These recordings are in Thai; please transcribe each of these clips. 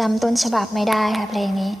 จำต้นฉบับไม่ได้ค่ะเพลงนี้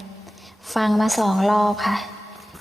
ฟังมาสองรอบค่ะ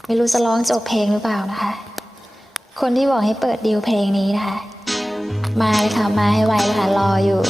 ไม่รู้จะร้องจบเพลงหรือเปล่านะคะ คนที่บอกให้เปิดดิวเพลงนี้นะคะ มาเลยค่ะมาให้ไวเลยค่ะรออยู่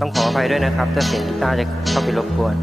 ต้องขออภัยด้วยนะครับ ถ้าเสียงกีตาร์จะเข้าไปรบกวน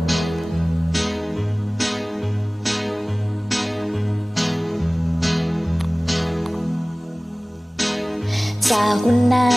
จากวันนั้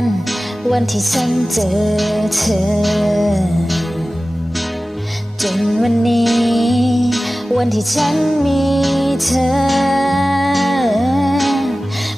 น วันที่ฉันเจอเธอ จนวันนี้ วันที่ฉันมีเธอ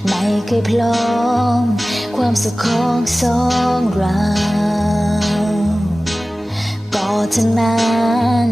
ไม่เคยพร้อม ความสุขของสองเรา ก็ทนาน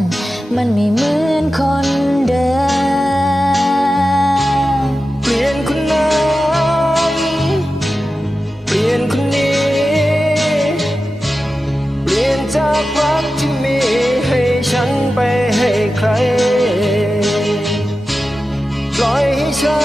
ล่อยให้ฉั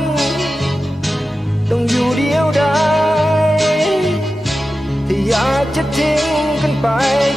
น ต้องอยู่เดียวดายที่อยากจะทิ้งกันไป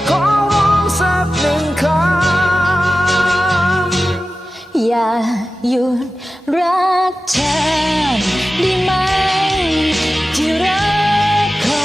ขอร้องสักหนึ่งคำ อย่าหยุดรักฉันได้ไหม ที่รักเขา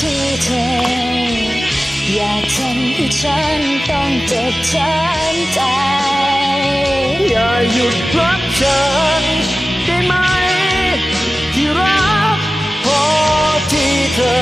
ที่เธอ อย่าทำให้ฉันต้องเจ็บช้ำใจ ยุดรักฉันได้ไหม ที่รักพอที่เธอ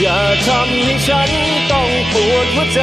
อย่าทำให้ฉันต้องปวดหัวใจ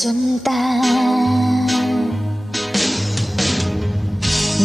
จนตา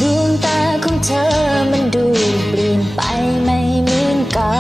ดวงตาของเธอมันดูเปลี่ยนไปไม่เหมือนเก่า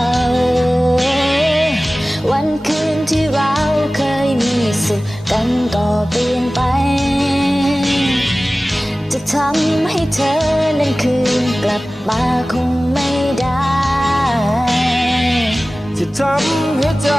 วันคืนที่เราเคยมีสุขกันก็เปลี่ยนไป ทำให้เธอนั้นคืนกลับมาคงไม่ได้ จะทำให้ใจ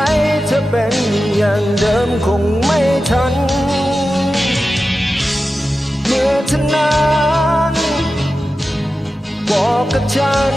เธอเป็นอย่างเดิมคงไม่ทัน เมื่อเธอนั้นบอกกับฉัน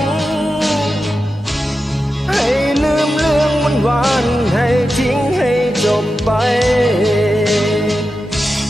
ให้ลืมเรื่องวันวานให้ทิ้งให้จบไป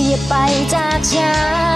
อย่าไปจากฉัน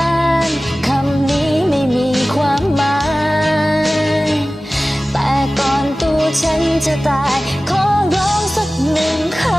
ฉันจะตาย ขอร้องสักหนึ่งคำ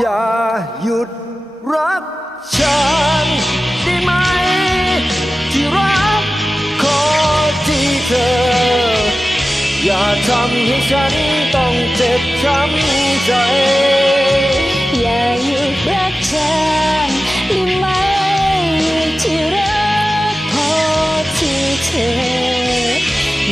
อย่าหยุดรักฉันได้ไหม ที่รักขอที่เธอ อย่าทำให้ฉันต้องเจ็บช้ำใจ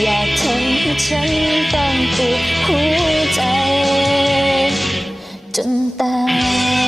อย่าทำให้ฉันต้องปวดหัวใจ จนตาย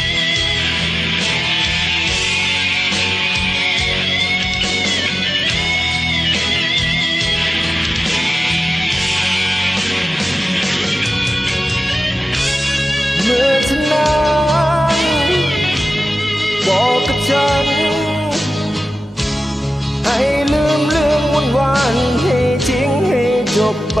บไป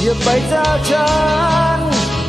อย่าไปจากฉัน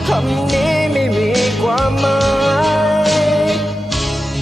คำนี้ไม่มีความหมาย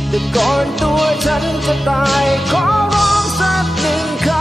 แต่ก่อนตัวฉันจะตายขอร้องสักหนึ่งคำ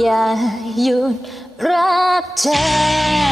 อย่าหยุดรักฉั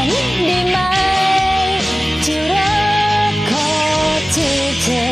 นได้ไหมที่รักขอที่เธอ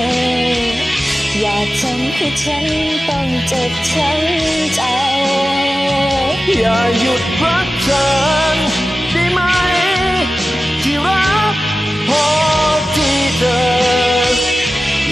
อย่าทำให้ฉันต้องเจ็บช้ำ อย่าหยุดรักฉันได้ไหม ที่รักพอที่เธอ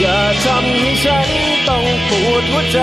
อย่าทำให้ฉันต้องปวดหัวใจ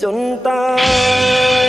จนตาย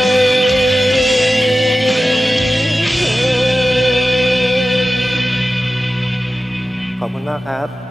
ขอบคุณมากครับ